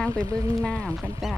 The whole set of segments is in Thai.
างไปเบิ้งน้ำกันจ้า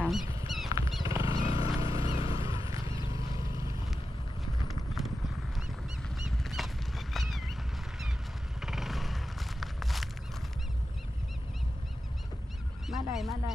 มาได้มาได้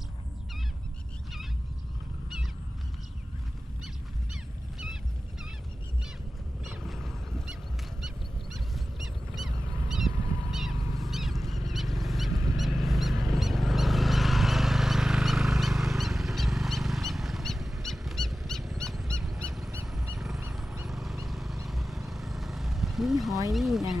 มีหอยมีหยัง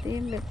เต็มแบบ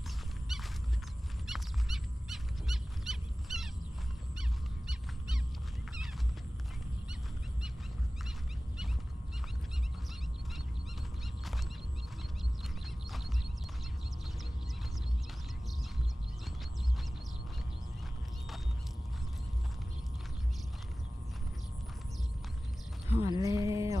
หอนแล้ว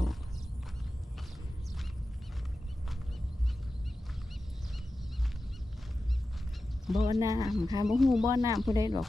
บ่อน้ำค่ะบ่หูบ่อน้ำผู้ใดหรอก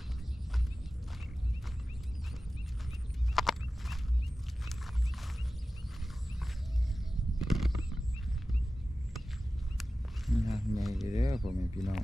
นะครับใหญ่อยู่เด้อพ่อแม่พี่น้อง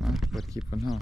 อะเปิดคลิปกันเฮา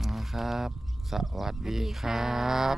อ๋อ ครับ สวัสดีครับ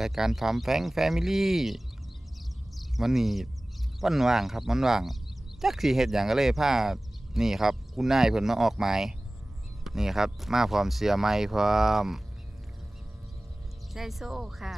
รายการฟาร์มแฟงแฟมิลี่วันนี้วันว่างครับวันว่าง จักสีเห็ดอย่างก็เลยผ้านี่ครับ คุณนายเพิ่นมาออกไม้นี่ครับ มาพร้อมเสียไม้พร้อมใส่โซ่ค่ะ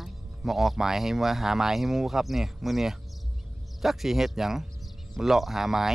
มาออกไม้ให้มาหาไม้ให้หมูครับเนี่ยมื้อนี้จักสีเห็ดหยังมาเลาะหาไม้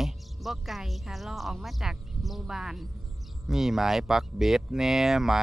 บ่ไก่ค่ะรอออกมาจากหมู่บ้าน มีไม้ปักเบ็ดแน่ไม้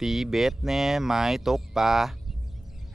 ตีเบ็ดแน่ไม้ตกปลา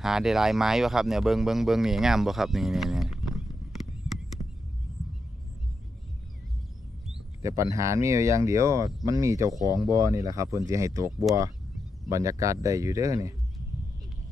หาได้หลายไม้บ่ครับเนี่ยเบิงเบิงเบิงนี่งามบ่ครับนี่นี่นี่แต่ปัญหามีอยู่อย่างเดียว มันมีเจ้าของบ่อนี่แหละครับเพิ่นสิให้ตกบ่บรรยากาศได้อยู่เด้อนี่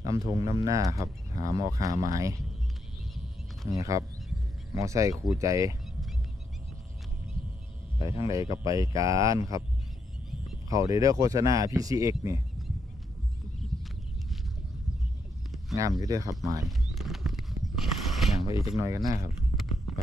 น้ำทงน้ำหน้าครับ หาหมอกหาไม้นี่ครับ มอไซค์คู่ใจ ไปทางใดก็ไปกันครับ เขาได้เด้อโฆษณา PCX นี่ งามอยู่ด้วยครับหมายอย่างไปอีกจักหน่อยกันหน้าครับ ไป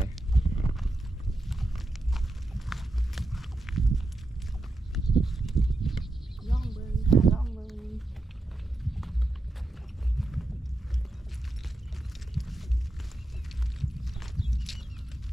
ล่องเบิงค่ะล่องเบิง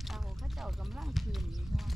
เอาเขาเจ้ากำลังคืนอยู่ค่ะ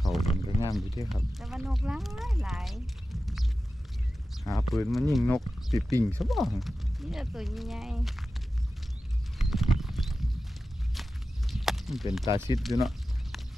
เขามันก็งามอยู่เด้วยครับ แต่ว่านกหลายหลายหาปืนมันยิงนกปิปิ่งซะบ้างนี่แต่ตัวใหญ่มันเป็นตาชิดอยู่เนาะ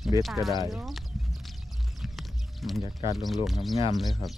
เบ็ดๆก็ได้ตายอยู่บรรยากาศโล่งๆงามๆเลยครับ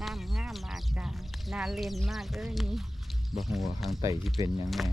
น้ำงามมากจ้าน่าเล่นมากเลยนี่บ่หัวาทางไต่ที่เป็นอย่างแน่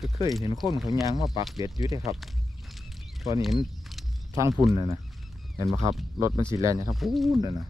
ก็เคยเห็นคนเขายางมาปักเบ็ดอยู่เด้ครับ ตอนนี้มันทางพุ่นนะนะเห็นไหมครับรถมันสีแลนอย่างทางพุ่นนะนะ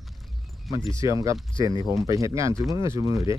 มันสีเสื่อมกับเส้นที่ผมไปเฮ็ดงานซูมือซูมือเด้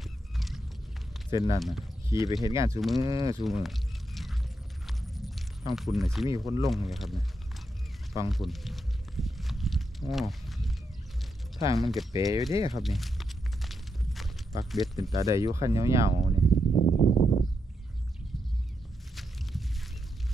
เส้นนั้นนะขี่ไปเฮ็ดงานซูมือซูมือทางพุ่นน่ะสิมีคนลงเลยครับเนี่ยฟังพุ่นโอ้ทางมันก็เป๋อยู่เด้ครับนี่ปักเบ็ดเป็นตาได้ยู่ขั้นยาวๆเนี่ย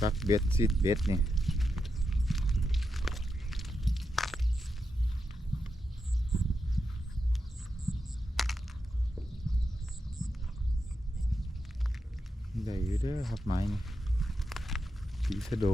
ปักเบ็ดซิดเบ็ดนี่ ครับไม้นี้สีสะโด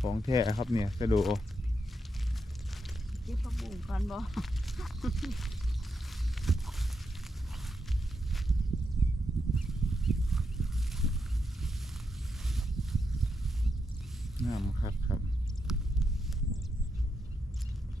ของแท้ครับเนี่ยสะโดเก็บผักบุ้งกันบ่งามครับครับ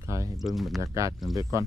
ถ่ายให้เบิ่งบรรยากาศกันไปก่อน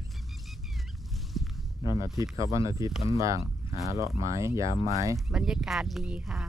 วันอาทิตย์ครับวันอาทิตย์วันบาง หาเลาะไม้ยามไม้บรรยากาศดีค่ะ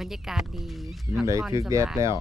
บรรยากาศดียังไดพัผ่นคือแดดสบายแล้ว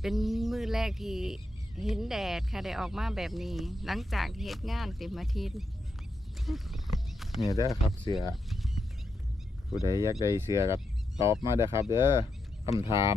เป็นมือแรกที่เห็นแดดค่ะได้ออกมาแบบนี้ หลังจากที่เฮ็ดงานเต็มอาทิตย์นี่เด้อครับเสือผู้ใดอยากได้เสือกับตอบมาเด้อครับเด้อคำถาม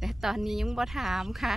แต่ตอนนี้ยังบ่ถามค่ะ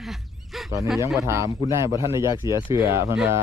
ตอนนี้ยังบ่ถามคุณนายบ่ท่านได้อยากเสียเสือเพิ่นว่า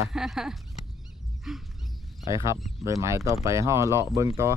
ไปครับใบไม้ต่อไปเฮาเลาะเบิ่งต่อ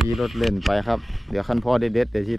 ขี่รถเล่นไปครับ เดี๋ยวคันพ่อเด็ดๆเดี๋ยวสิ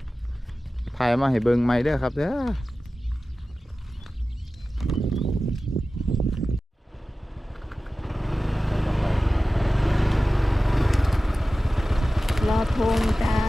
ถ่ายมาให้เบิ้งใหม่เด้อครับเด้อรอทงจ้า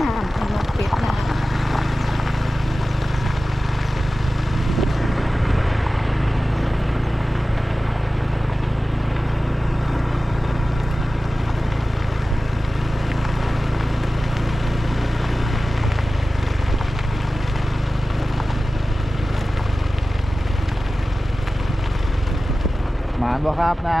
ารบ่ครับหน้า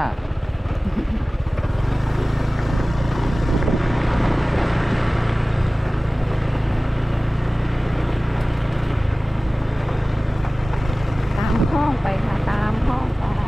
ตามห้องไปค่ะ ตามห้องไป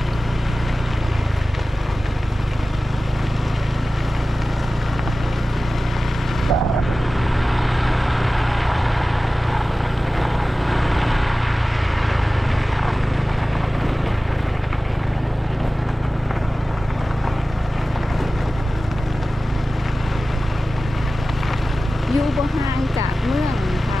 อยู่บ่ห่างจากเมืองค่ะ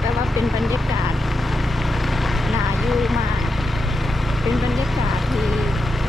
แต่ว่าเป็นบรรยากาศน่าอยู่มาก เป็นบรรยากาศที่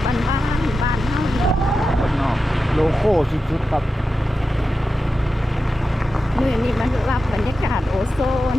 บ้านบ้านๆบ้านเฮาเนี่ยบ้านนอกโลโก้สุดๆครับมือนี้มันรับบรรยากาศโอโซน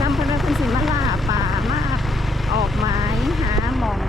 จำเพนว่าเพิ่นสิมาล่าป่ามาก ออกหมายหาหมอง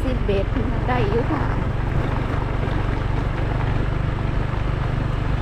ซีดเบดได้ อยู่ค่ะ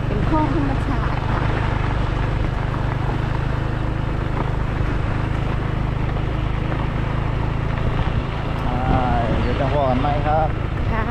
เป็นข้องธรรมชาติค่ะใช่เดี๋ยวจะบอกกันไหมครับ ค่ะ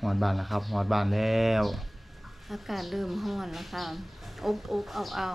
หอดบานแล้วครับหอดบานแล้ว อากาศเริ่มร้อนแล้วค่ะอุบอุบเอาเอา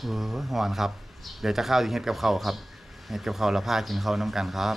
เออหอนครับ เดี๋ยวจะเข้าวอีกเฮ็ดกับเขาวครับเฮ็ดกับเขาวแล้วพากินเขาวน้ำกันครับ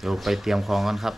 เดี๋ยวไปเตรียมของกันครับ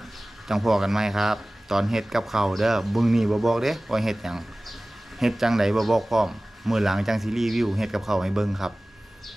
จังพอกันไหมครับ ตอนเฮ็ดกับเขาวเด้อบึงนี่บ่บอกเด้ว่าเฮ็ดหยังเฮ็ดจังไดบ่บอกพร้อมมื้อหลังจังสิรีวิวเฮ็ดกับเขาวให้เบิ่งครับ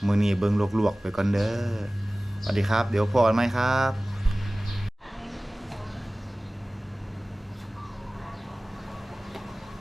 มื้อนี้เบิ่งลวกๆไปก่อนเด้อสวัสดีครับ เดี๋ยวพอกันไหมครับ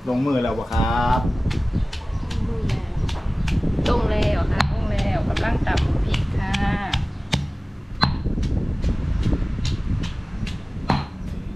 ลงมือแล้วบ่ครับตรงแล้วค่ะตรงแล้วกำลังตับพริกค่ะ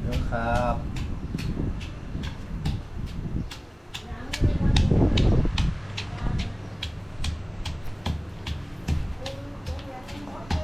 เดี๋ยวครับ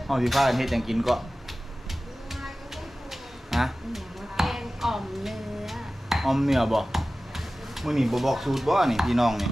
เอาสิพากันเฮ็ดจังกินก็ ฮะแกงอ่อมเนื้อออมเนื้อบ่มื้อนี้บ่บอกสูตรบ่นี่พี่น้องนี่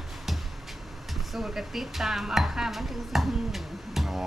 สูตรกระติดตามเอาค่ะมันถึงสิหืออ๋อ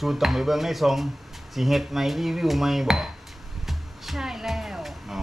สูตรต้องไปเบิ่งในทรงสิเฮ็ดไหมรีวิวไหมบ่ใช่แล้วอ๋อ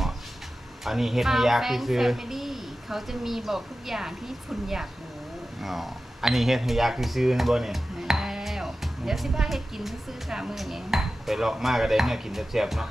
อันนี้เฮ็ดให้ยากแฟซื่อมิลี่เขาจะมีบอกทุกอย่างที่คุณอยากรู้ๆอ๋ออันนี้เฮ็ดให้ยากซื่อๆนะบ่เนี่ยมาแล้วเดี๋ยวสิพาเฮ็ดกินซื้อๆค่ะมื้อนี้ไปเลาะมากก็ได้เนี่ยกินแซ่บๆเนาะ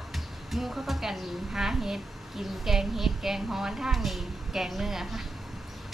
หมูเขาประกันหาเฮ็ดกินแกงเฮ็ดแกงฮ้อนทางนี้แกงเนื้อค่ะ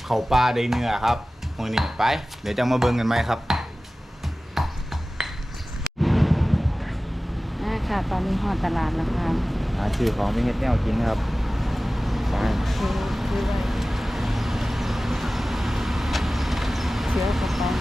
เขาปลาได้เนื้อครับ มื้อนี้ไป เดี๋ยวจะมาเบิ่งกันไหมครับน่าค่ะ ตอนนี้ฮอดตลาดแล้วค่ะหาชื่อของไม่เฮ็ดแนวกินครับไปคือคือว่าเชื้อกระป๋อง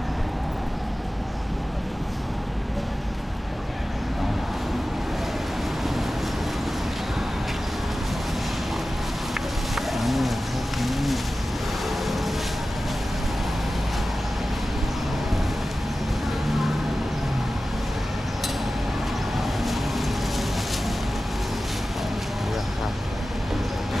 เลือกครับ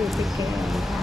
ี่สิบเอ็ดค่ะ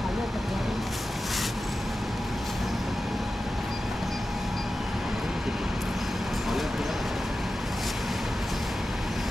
ขอเลือกแบบนี้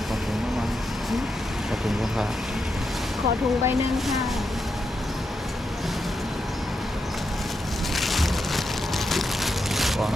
ขอบคุณมากขอบคุณครับขอถุงใบหนึ่งค่ะ ว่า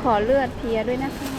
ขอ เลือดเพียด้วยนะคะ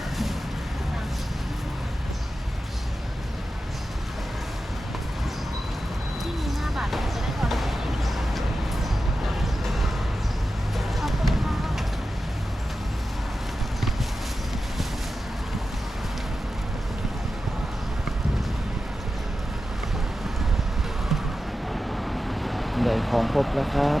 ของครบแล้วครับ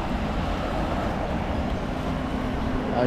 ไอ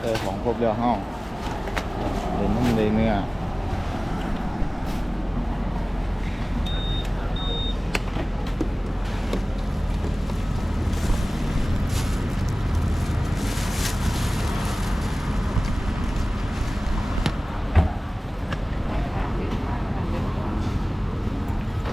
ได้ของครบแล้วห้องเดี๋ยวนุ่มเลยเนื้อ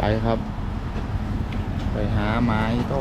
ไปครับ ไปหาไม้โต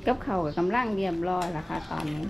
อ กับเขาวกับกำลังเรียบร้อยแล้วค่ะตอนนี้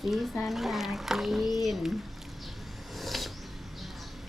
สีสันน่ากิน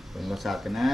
เป็นรสชาติกันนะ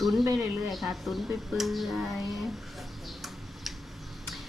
ตุนไปเรื่อยๆค่ะ ตุนไปเปื่อย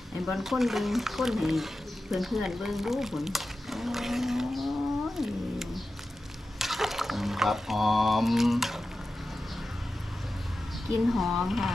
ไอ้บอลค้นเบิงค้นให้เพื่อนเพื่อนๆเบิงดูผลโอ้ยอืมครับหอมกลินหอมค่ะ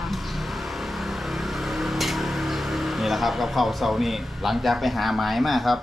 นี่แหละครับกับข้าวเสานี่หลังจากไปหาไม้มาครับ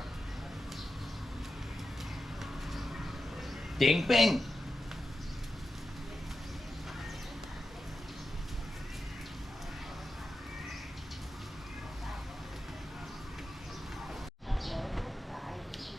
เจ๋งเป้ง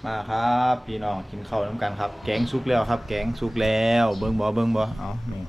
มาครับพี่น้องกินข้าวน้ำกันครับ แกงสุกแล้วครับ แกงสุกแล้ว เบิ้งบอเบิ้งบอเอานี่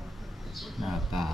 หน้าตา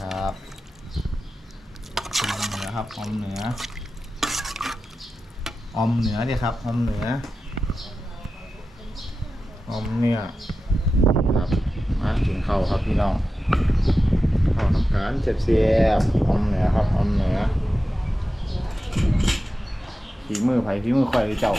ครับ ครับอมเหนืออมเหนือเนี่ยครับอมเหนืออมเนี่ยครับมากินข้าวครับพี่น้องข้าวน้ำกันเสียบๆอมเหนือครับอมเหนือฝีมือไผ่ฝีมือข่อยหรือเจ้า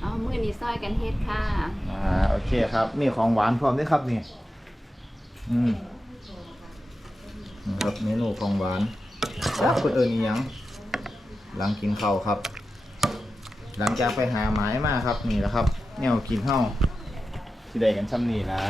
เอามือนี้ซอยกันเฮ็ดค่ะอ่าโอเคครับมีของหวานพร้อมด้วยครับนี่อืมนี่ครับเมนูของหวาน ครับคุณเอิญอีหยังหลังกินข้าวครับ หลังจากไปหาไม้มาครับนี่แหละครับแนวกินข้าวที่ใดกันซ้ำนี่ละ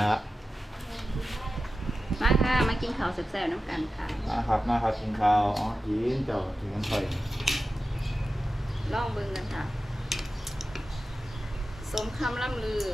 มาค่ะ มากินข้าวแซ่บๆน้ำกันค่ะ มาครับมาครับกินข้าวอ๋อกินเจ้าถึงกันไปลองเบิ่งกันค่ะ สมคำล่ำลือ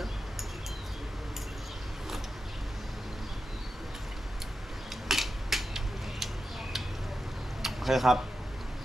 โอเคครับ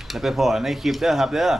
แล้วไปพอในคลิปเด้อครับเด้อ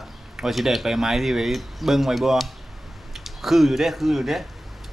ว่าสิได้ไปไม้ที่ไว้เบิ่งไว้บ่คืออยู่เด้คืออยู่เด้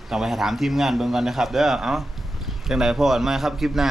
ต้องไปถามทีมงานเบิ่งก่อนนะครับ เด้อเอ้าจังไดพอกันมาครับคลิปหน้า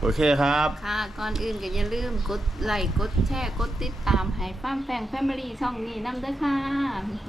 โอเคครับ ค่ะ ก่อนอื่นก็อย่าลืมกดไลค์ กดแชร์ กดติดตามให้ฟ้ามแฟงแฟมิลี่ช่องนี้นำเด้อค่ะ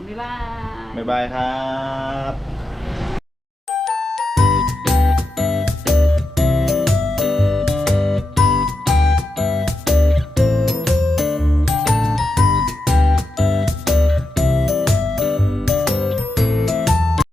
บ๊ายบาย บ๊ายบายครับ